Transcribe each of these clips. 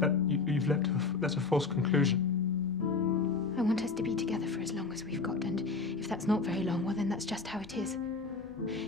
That you, you've leapt to that's a false conclusion. I want us to be together for as long as we've got, and if that's not very long, well, then that's just how it is.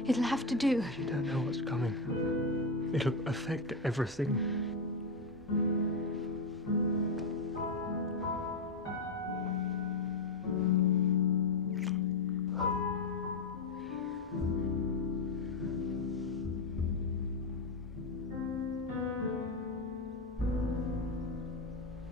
It'll have to do. You don't know what's coming. It'll affect everything.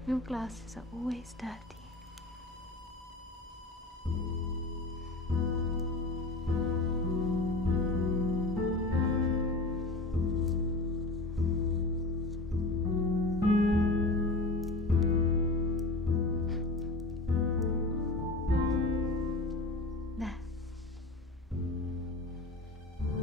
Your glasses are always dirty. There.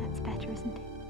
That's better, isn't it?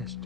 Yes.